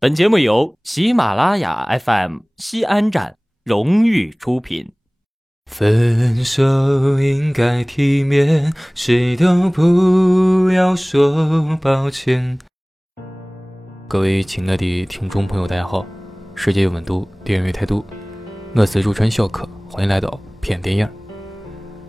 本节目由喜马拉雅 FM 西安站荣誉出品。分手应该体面，谁都不要说抱歉。各位亲爱的听众朋友，大家好！世界有温度，电影有态度，我是主持人小柯，欢迎来到片电影。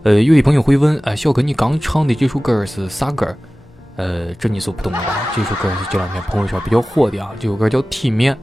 呃，有的朋友会问，哎，小柯，你刚唱的这首歌是啥歌？呃，这你就不懂了吧？这首歌是这两天朋友圈比较火的啊，这首歌叫《体面》。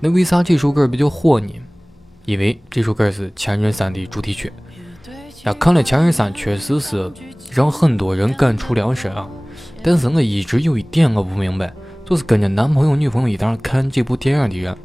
那为啥这首歌比较火呢？因为这首歌是《前任三》的主题曲。那，看了《前任三》，确实是让很多人感触良深啊。但是我一直有一点我不明白，就是跟着男朋友、女朋友一道看这部电影的人，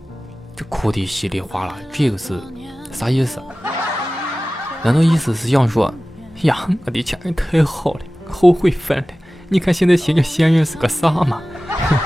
这哭的稀里哗啦，这个是啥意思？难道意思是想说，呀，我的前任太好了？后悔分了，你看现在新着现任是个啥嘛？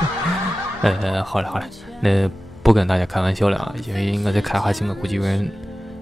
呃，好了好了，那不跟大家开玩笑了啊，因为我在开下去，我估计有人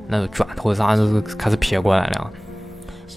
那个砖头啥都是开始撇过来了。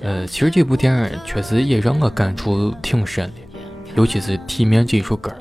呃，其实这部电影确实也让我感触挺深的，尤其是《体面》这首歌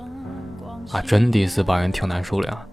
啊，真的是把人挺难受的啊。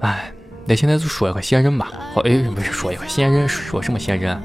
哎，那现在就说一个现任吧。好，哎，不是说一个现任，说什么现任？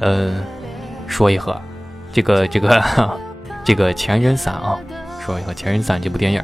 呃，说一个。这个这个这个《前任三》啊，说一下《前任三》这部电影。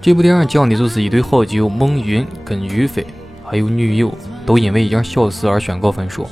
这部电影讲的就是一对好基友孟云跟于飞，还有女友，都因为一件小事而宣告分手，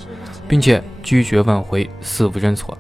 并且拒绝挽回，死不认错。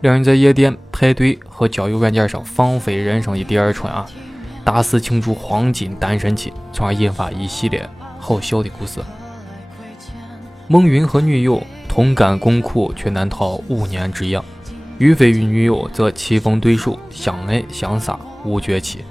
两人在夜店、派对和交友软件上放飞人生的第二春啊，大肆庆祝黄金单身期，从而引发一系列好笑的故事。孟云和女友同甘共苦，却难逃五年之痒。于飞与女友则棋逢对手，相爱相杀无绝期。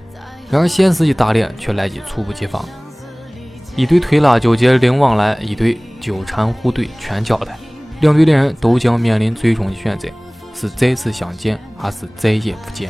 然而现实的打脸，却来得猝不及防。一对推拉纠结零往来，一对纠缠互怼全交代。两对恋人都将面临最终的选择：是再次相见，还是再也不见？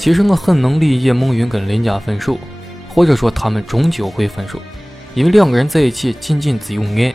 其实我很能理解孟云跟林佳分手，或者说他们终究会分手，因为两个人在一起仅仅只有爱，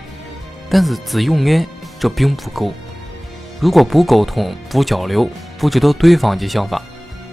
但是只有爱这并不够。如果不沟通、不交流、不知道对方的想法，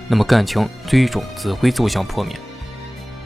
那么感情最终只会走向破灭。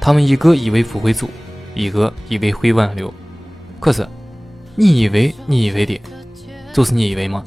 他们一个以为不会走，一个以为会挽留，可是你以为你以为的，就是你以为吗？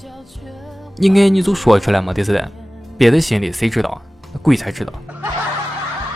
你爱你就说出来嘛，对不对？憋在心里谁知道啊？鬼才知道。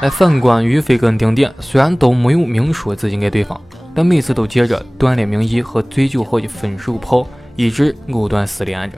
哎，反观于飞跟丁点，虽然都没有明说自己爱对方，但每次都借着断了名义和醉酒后的分手炮，一直藕断丝连着。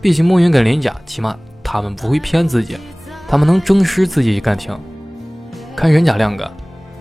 比起孟云跟林佳，起码他们不会骗自己，他们能正视自己的感情。看人家两个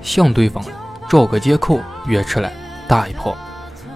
想对方，找个借口约出来打一炮。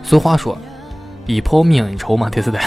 俗话说，一炮泯恩仇嘛，对不对？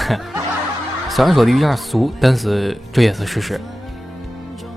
虽然说的有点俗，但是这也是事实。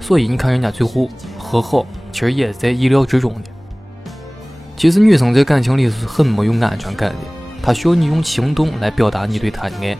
所以你看，人家最后和好，其实也在意料之中的。其实女生在感情里是很没有安全感的，她需要你用行动来表达你对她的爱，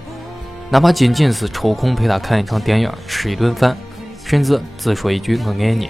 哪怕仅仅是抽空陪她看一场电影、吃一顿饭，甚至只说一句“我爱你”，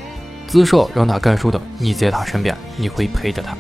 至少让她感受到你在她身边，你会陪着她。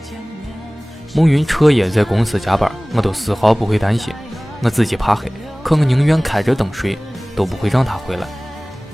孟云彻夜在公司加班，我都丝毫不会担心，我自己怕黑，可我宁愿开着灯睡，都不会让她回来。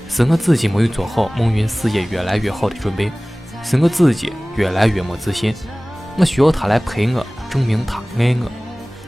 是我自己没有做好梦云事业越来越好的准备，是我自己越来越没自信。我需要他来陪我，证明他爱我。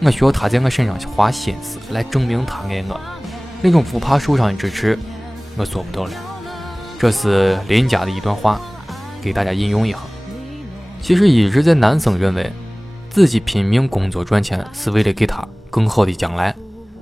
我需要他在我身上花心思来证明他爱我。那种不怕受伤的支持，我做不到了。这是林家的一段话，给大家引用一下。其实一直在男生认为，自己拼命工作赚钱是为了给他更好的将来，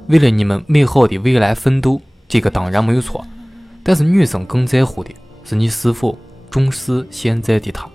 为了你们美好的未来奋斗，这个当然没有错。但是女生更在乎的是你是否重视现在的他。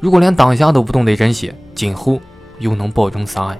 如果连当下都不懂得珍惜，今后又能保证啥？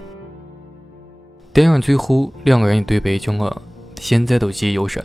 电影最后两个人的对白叫我现在都记忆犹深。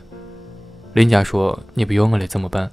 林佳说：“你不要我了怎么办？”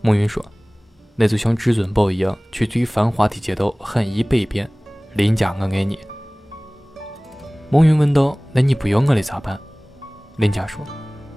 孟云说：“那就像至尊宝一样，去最繁华的街道喊一百遍‘林佳，我爱你’。”孟云问道：“那你不要我了咋办？”林佳说：“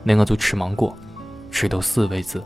那我就吃芒果。”吃到死为止。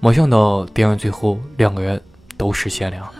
没想到电影最后两个人都实现了。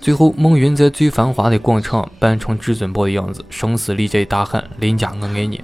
最后，孟云在最繁华的广场扮成至尊宝的样子，声嘶力竭地大喊：“林佳，我爱你！”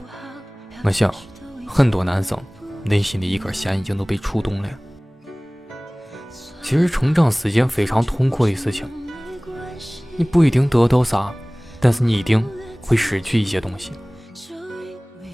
我想，很多男生内心的一根弦已经都被触动了。其实，成长是件非常痛苦的事情。你不一定得到啥，但是你一定会失去一些东西。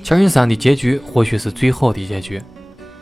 千人三的结局或许是最好的结局。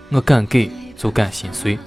我敢给，就敢心碎，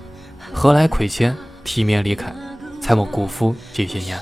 何来亏欠？体面离开。才没辜负这些年。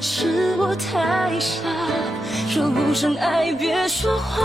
是我太傻，说不上爱，别说谎，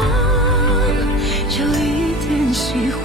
就一点喜欢；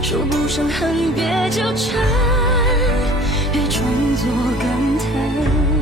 说不上恨，别纠缠，别装作感叹。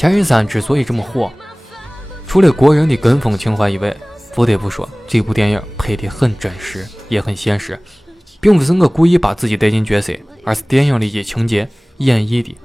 前任三之所以这么火，除了国人的跟风情怀以外。不得不说，这部电影拍的很真实，也很现实，并不是我故意把自己带进角色，而是电影里的情节演绎的，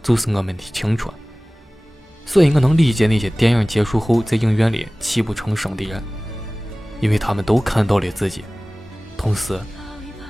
就是我们的青春。所以我能理解那些电影结束后在影院里泣不成声的人，因为他们都看到了自己，同时，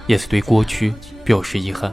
也是对过去表示遗憾。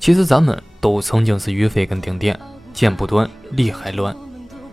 其实咱们都曾经是于飞跟丁点，剪不断，理还乱。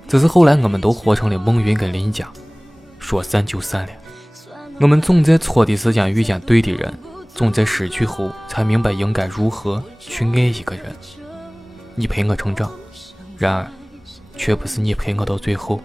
只是后来我们都活成了孟云跟林佳，说散就散了。我们总在错的时间遇见对的人，总在失去后才明白应该如何去爱一个人。你陪我成长，然而却不是你陪我到最后。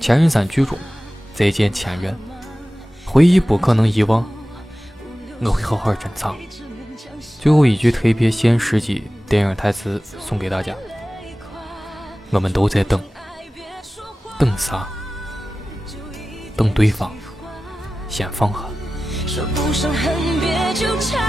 前任三剧中，再见前任，回忆不可能遗忘，我会好好珍藏。最后一句特别现实的电影台词送给大家。我们都在等，等啥？等对方先放下。说不上恨，别纠缠，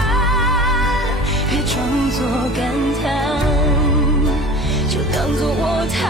别装作感叹，就当作我太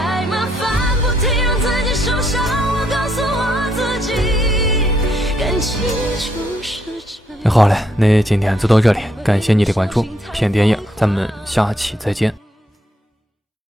好了，那今天就到这里，感谢你的关注。片电影，咱们下期再见。